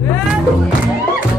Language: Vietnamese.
Yeah.